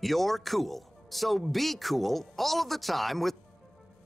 You're cool. So be cool all of the time with.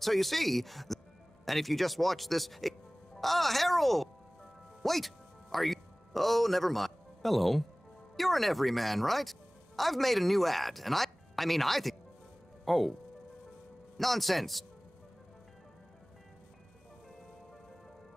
So you see, and if you just watch this. It... Ah, Harold! Wait, are you. Oh, never mind. Hello. You're an everyman, right? I've made a new ad, and I. I mean, I think. Oh, Nonsense.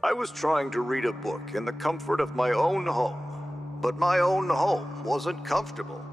I was trying to read a book in the comfort of my own home, but my own home wasn't comfortable.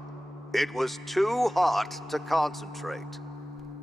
It was too hot to concentrate.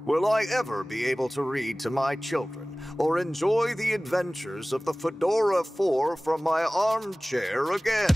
Will I ever be able to read to my children or enjoy the adventures of the Fedora 4 from my armchair again?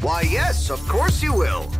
Why, yes, of course you will.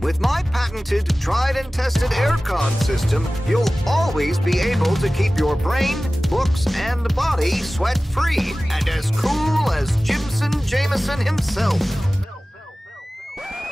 With my patented, tried and tested aircon system, you'll always be able to keep your brain, books, and body sweat free and as cool as Jimson Jameson himself.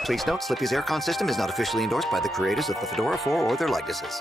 Please note, Slippie's aircon system is not officially endorsed by the creators of the Fedora 4 or their likenesses.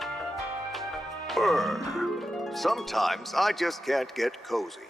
Brr. Sometimes I just can't get cozy.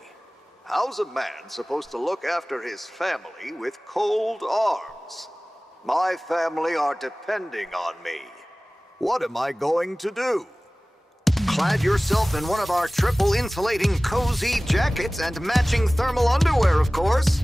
How's a man supposed to look after his family with cold arms? My family are depending on me. What am I going to do? Clad yourself in one of our triple insulating cozy jackets and matching thermal underwear, of course.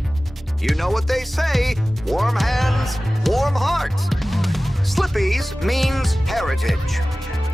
You know what they say warm hands, heart. Slippie's means heritage.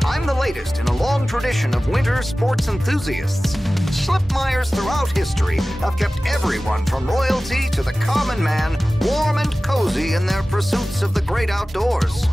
I'm the latest in a long tradition of winter sports enthusiasts. Schlipmeyers throughout history have kept everyone from royalty to the common man warm and cozy in their pursuits of the great outdoors.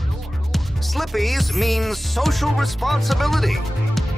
Slippie's means social responsibility.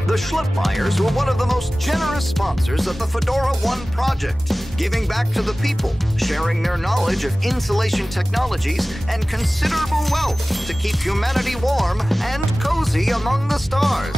The Schlipmeyers were one of the most generous sponsors of the Fedora One project, giving back to the people, sharing their knowledge of insulation technologies and considerable wealth to keep humanity warm and cozy among the stars.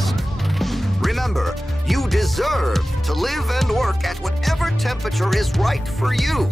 Remember, you deserve to live and work at whatever temperature is right for you.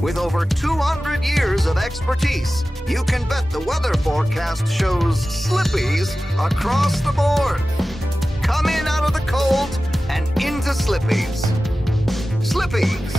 With over 200 years of expertise, you can bet the weather forecast shows slippies across the board. Come in out of the cold and into slippies. Slippies.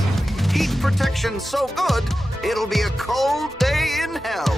Heat protection so good, it'll be a cold day in hell.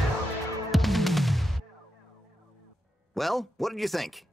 Well, what did you think?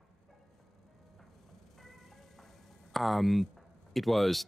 um, it was.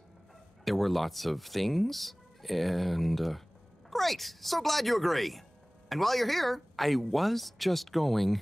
There were lots of things, and uh, Great. So glad you agree. And while you're here, I was just going.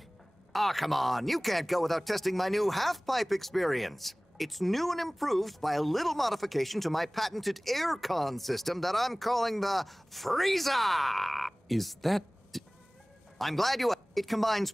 Ah, come on, you can't go without testing my new half pipe experience. It's new and improved by a little modification to my patented aircon system that I'm calling the Freezer. Is that. I'm glad you. It combines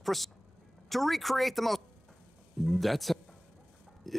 to recreate the most That's.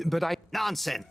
But I. nonsense.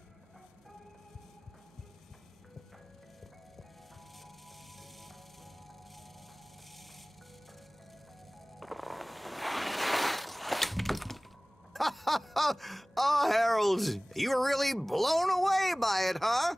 Oh, Harold, you were really blown away by it, huh?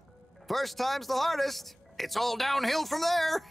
First time's the hardest. It's all downhill from there.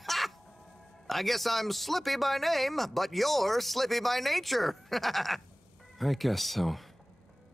I guess I'm Slippie by name, but you're Slippie by nature. I guess so.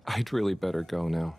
I'd really better go now.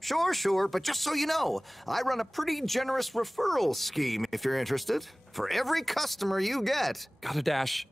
Sure, sure, but just so you know, I run a pretty generous referral scheme if you're interested. For every customer you get. Gotta dash.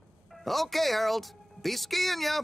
Okay, Harold, be skiing ya.